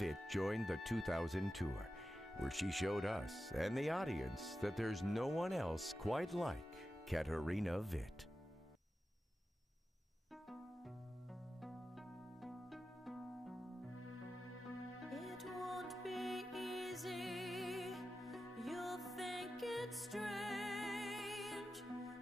Witt joined the 2000 tour, where she showed us and the audience that there's no one else quite like Katarina Witt. strange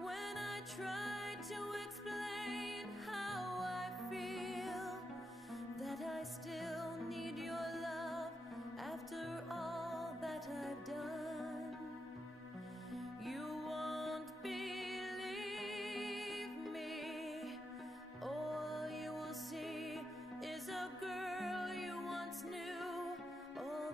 when I try.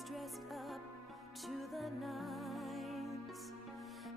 was dressed up to the nines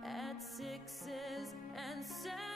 at sixes and sevens.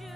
you.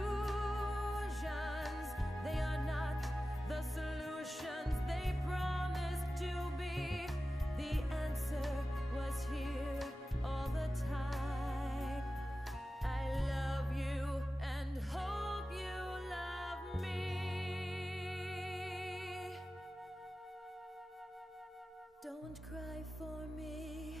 Don't cry for me,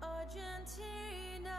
Argentina.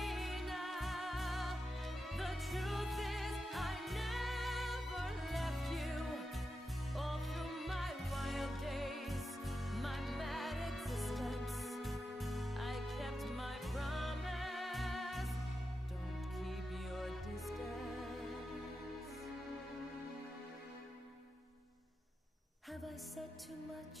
said too much.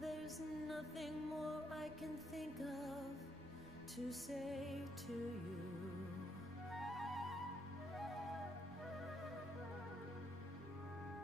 There's nothing more I can think of to say to you.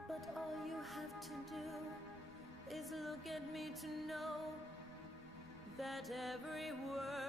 But all you have to do is look at me to know that every word.